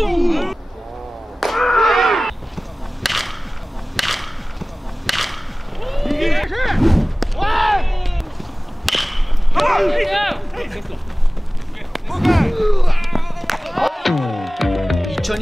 Boom!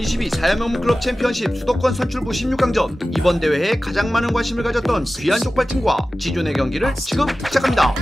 (2022) 사야명문 클럽 챔피언십 수도권 선출부 16강전. 이번 대회에 가장 많은 관심을 가졌던 귀한 족발팀과 지존의 경기를 지금 시작합니다.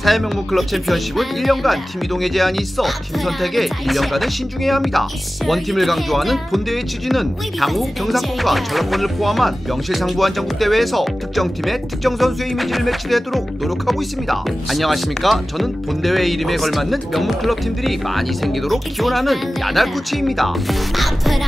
사야명문 클럽 챔피언십은 1년간 팀 이동의 제한이 있어 팀 선택에 1년간은 신중해야 합니다. 원팀을 강조하는 본대의 취지는 향후 경상권과 전라권을 포함한 명실상부한 전국대회에서 특정 팀의 특정 선수의 이미지를 매치되도록 노력하고 있습니다. 안녕하십니까? 저는 본대회 이름에 걸맞는 명문 클럽 팀들이 많이 생기도록 기원하는 야달 코치입니다. I'll put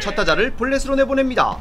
첫 타자를 볼넷으로 내보냅니다.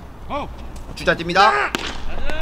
주자 뜁니다.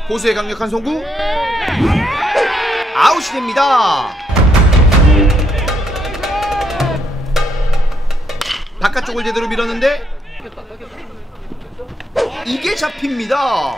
보수의 강력한 송구. 아웃이 됩니다. 바깥쪽을 제대로 밀었는데 이게 잡힙니다.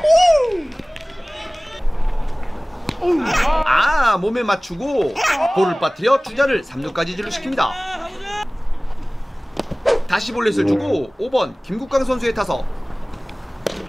아 몸에 맞추고 볼을 빠뜨려 주자를 3루까지 진루시킵니다. 다시 볼넷을 주고 5번 김국강 선수의 타석.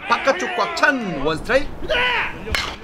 바깥쪽 꽉 찬 원스트라이크.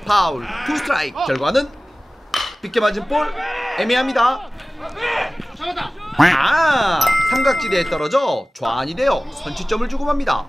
파울 투 스트라이크. 결과는 빗겨 맞은 볼 애매합니다. 아 삼각지대에 떨어져 좌안이 되어 선취점을 주고 맙니다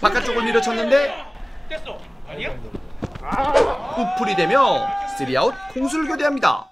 바깥쪽을 밀어쳤는데 우플이 되며 3아웃 공수를 교대합니다.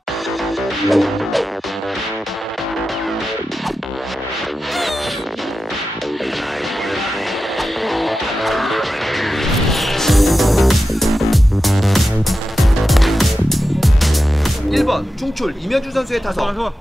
1번 중출 이면주 선수의 타석.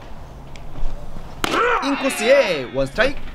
인코스의 원스트라이크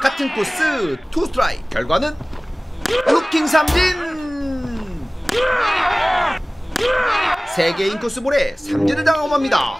같은 코스 투 스트라이크. 결과는 루킹 삼진! 세개 인코스 볼에 삼진을 당하고 맙니다.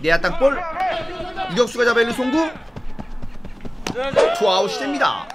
내야 땅볼 유격수가 잡아 1루 송구. 투아웃이 됩니다.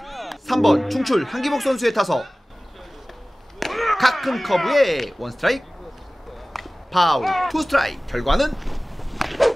3번 중출 한기복 선수의 타석. 가끔 커브의 원스트라이크. 파울 투 스트라이크. 결과는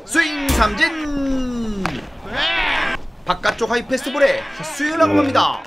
스윙 삼진 바깥쪽 high 패스트볼에 스윙을 하고 맙니다.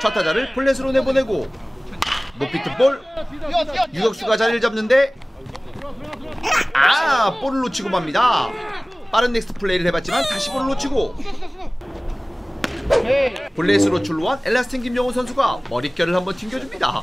첫 타자를 볼넷으로 내보내고 높이 뜬볼. 유격수가 자리를 잡는데 아 볼을 놓치고 맙니다. 빠른 next 플레이를 해봤지만 다시 볼을 놓치고 블레이스로 출루한 엘라스틴 김영호 선수가 머릿결을 한번 튕겨줍니다.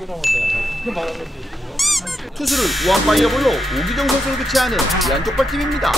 투수를 우한 파이어볼로 오기정 선수를 교체하는 귀한 족발팀입니다.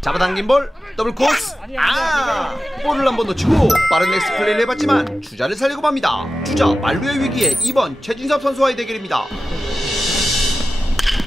잡아당긴 볼 더블 코스 아 볼을 한번 놓치고 빠른 넥스 플레이를 해봤지만 주자를 살리고 맙니다. 주자 말루의 위기에 2번 최진섭 선수와의 대결입니다.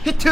히트!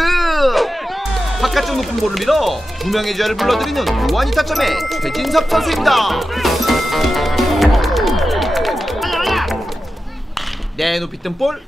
바깥쪽 높은 볼을 밀어 두 명의 주자를 불러들이는 무한히 타점의 최진섭 선수입니다. 네 높이 뜬 볼.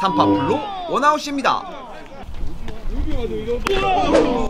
3파 풀로 원아웃입니다.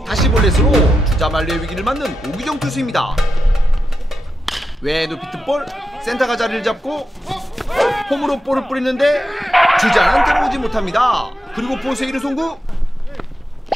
다시 볼넷으로 주자 말레의 위기를 맞는 오기정 투수입니다. 외 높이 뜬 볼. 센터가 자리를 잡고 홈으로 볼을 뿌리는데 주자는 들어오지 못합니다. 그리고 포수의 1루 송구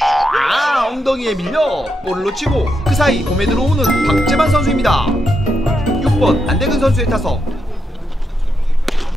아 엉덩이에 밀려 볼을 놓치고 그 사이 홈에 들어오는 박재만 선수입니다 6번 안대근 선수의 타석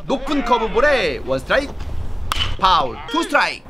높은 커브볼에 원 스트라이크 파울 투 스트라이크.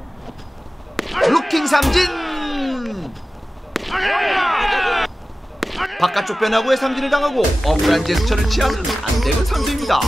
루킹 삼진! 바깥쪽 변화구에 삼진을 당하고 억울한 제스처를 취하는 안대근 선수입니다.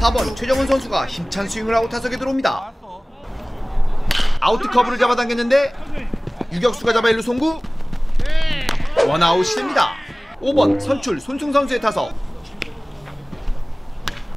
4번 최정훈 선수가 힘찬 스윙을 하고 타석에 들어옵니다. 아웃 커브를 잡아당겼는데 유격수가 잡아 1루 송구. 원아웃이 됩니다. 5번 선출 손승 선수의 타석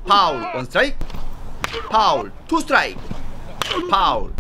파울. 원 스트라이크. 파울. 투 스트라이크. 파울.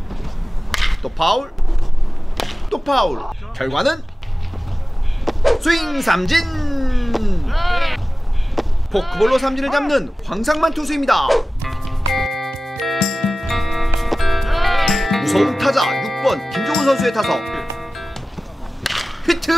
또 파울. 또 파울. 결과는 스윙 삼진. 포크볼로 삼진을 잡는 황상만 투수입니다. 무서운 타자 6번 김종훈 선수의 타석. 히트!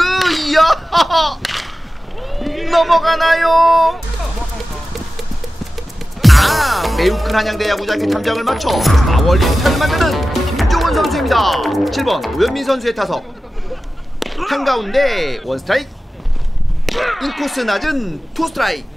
이야! 넘어가나요? 아 매우 큰 한양대 야구장의 탐장을 맞춰 마월리 타를 만드는 김종훈 선수입니다. 7번 오현민 선수의 타석. 한가운데 원스트라이크. 인코스 낮은 투스트라이크.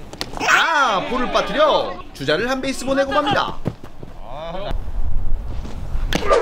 아 볼을 빠뜨려 주자를 한 베이스 보내고 맙니다.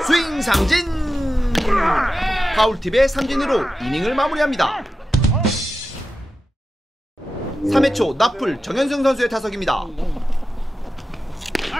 스윙 삼진. 파울팁의 삼진으로 이닝을 마무리합니다. 3회 초 나풀 정현승 선수의 타석입니다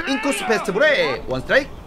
인코스 패스트볼의 원스트라이크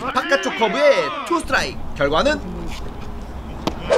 바깥쪽 커브의 투스트라이크. 결과는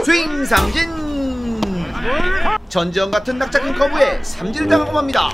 스윙 삼진. 전지현 같은 낙작한 커브에 삼진을 당하고 맙니다.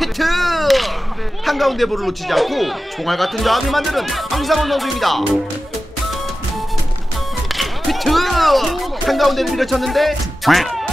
히트! 한가운데 볼을 놓치지 않고 총알 같은 좌안을 만드는 황상원 선수입니다. 히트! 한가운데를 밀어쳤는데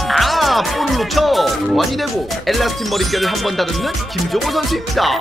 아 볼을 놓쳐 원이 되고 엘라스틴 머릿결을 한 번 다듬는 김종호 선수입니다.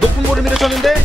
높은 볼을 밀어쳤는데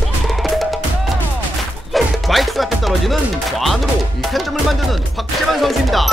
마이크 앞에 떨어지는 좌안으로 1타점을 만드는 박재만 선수입니다.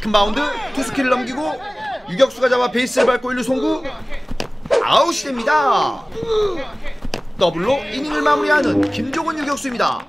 큰 바운드 투수 키를 넘기고 유격수가 잡아 베이스를 밟고 1루 송구. 아웃이 됩니다. 더블로 이닝을 마무리하는 김종훈 유격수입니다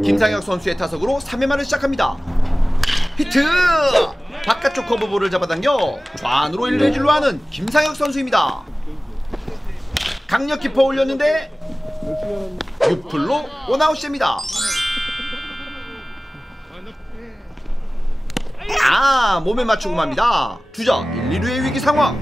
김상혁 선수의 타석으로 3회말을 시작합니다. 히트! 바깥쪽 커브볼을 잡아당겨 좌안으로 1루에 하는 김상혁 선수입니다. 강력히 퍼 올렸는데 유플로 원아웃입니다. 아 몸에 맞추고 맙니다. 주자 1, 2루의 위기 상황.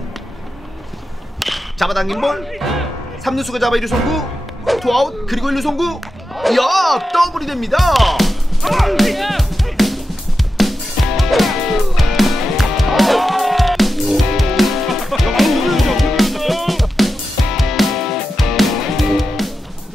잡아당긴 볼. 3루수가 잡아 1루 송구. 투아웃 그리고 1루 송구 이야 더블이 됩니다.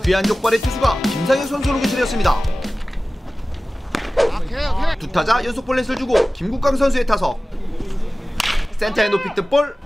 귀한 족발의 투수가 김상현 선수로 교체되었습니다. 두 타자 연속 볼넷을 주고 김국강 선수의 타석. 센터에 높이 뜬볼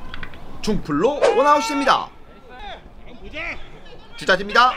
중풀로 원아웃입니다. 주자집니다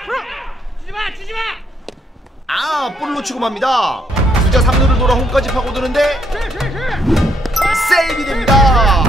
아 볼을 놓치고 맙니다. 주자 3루를 돌아 홈까지 파고드는데 세이브 됩니다.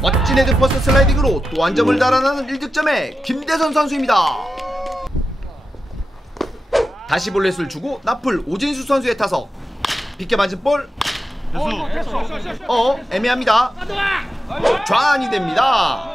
멋진 head-first 슬라이딩으로 또 한 점을 달아나는 1득점에 김대선 선수입니다. 다시 볼넷을 주고 나풀 오진수 선수의 타석. 빗게 맞은 볼. 어, 애매합니다. 좌안이 됩니다.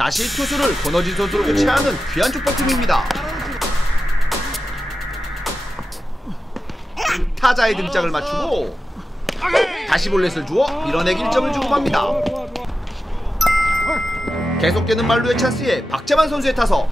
다시 투수를 권호진 선수로 교체하는 귀한 축복팀입니다. 타자의 등짝을 맞추고 다시 볼넷을 주어 밀어내기 1점을 주고 맙니다. 계속되는 말루의 찬스에 박재만 선수의 타석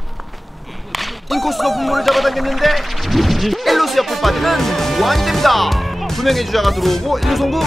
인코스 높은 볼을 잡아당겼는데 1루스 옆을 빠지는 무한이 됩니다. 두 명의 주자가 들어오고 1루 송구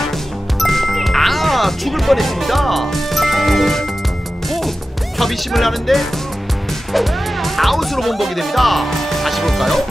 아 죽을 뻔했습니다. 오 협의심을 하는데 아웃으로 몸보기 됩니다. 다시 볼까요?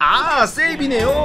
아 세이비네요.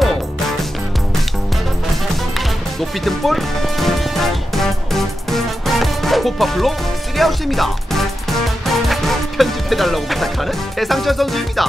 높이 뜬 볼. 포파플로 3아웃입니다. 편집해달라고 부탁하는 대상철 선수입니다.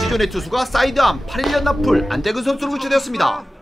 기존의 투수가 사이드암 8년 나풀 안대근 선수로 교체되었습니다.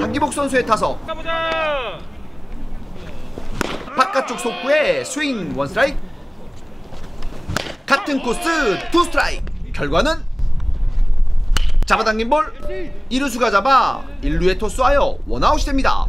한기복 선수의 타석. 바깥쪽 속구에 스윙 원 스트라이크. 같은 코스 투 스트라이크. 결과는 잡아당긴 볼 2루수가 잡아 1루에 토스하여 원아웃이 됩니다.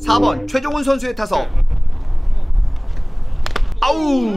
4번 최종훈 선수의 타석. 아우!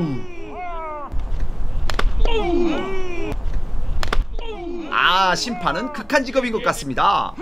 아 심판은 극한 직업인 것 같습니다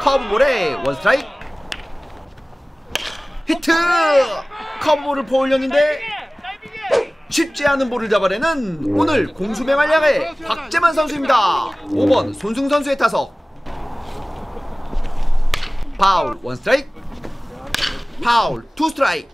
커브볼에 원스트라이크. 히트! 커브볼을 포올렸는데 쉽지 않은 볼을 잡아내는 오늘 공수배 말량의 박재만 선수입니다. 5번 손승 선수의 타석. 파울 원 스트라이크. 파울 투 스트라이크.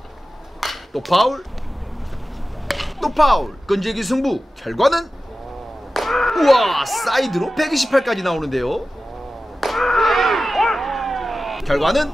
또 파울. 또 파울. 끈질기 승부. 결과는 우와 사이드로 128까지 나오는데요 결과는?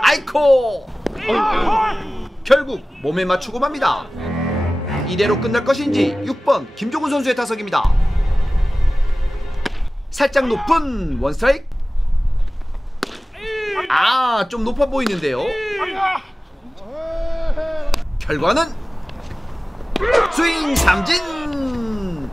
아이코! 결국 몸에 맞추고 맙니다. 이대로 끝날 것인지 6번 김종훈 선수의 타석입니다. 살짝 높은 원스트라이크. 아좀 높아 보이는데요. 결과는 스윙 삼진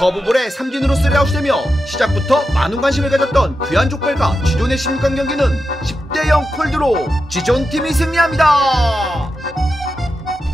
커브볼에 삼진으로 쓰리아웃되며 시작부터 많은 관심을 가졌던 귀한 족발과 지존의 16강 경기는 10대0 콜드로 지존 팀이 승리합니다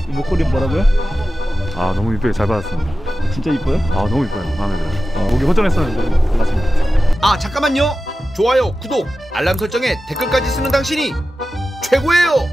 목걸이 뭐라고요? 아 너무 이쁘게 잘 받았습니다. 진짜 이뻐요? 아 너무 이뻐요. 마음에 들어요. 목이 허전했었는데 같아요. 아 잠깐만요 좋아요 구독 알람 설정에 댓글까지 쓰는 당신이 최고예요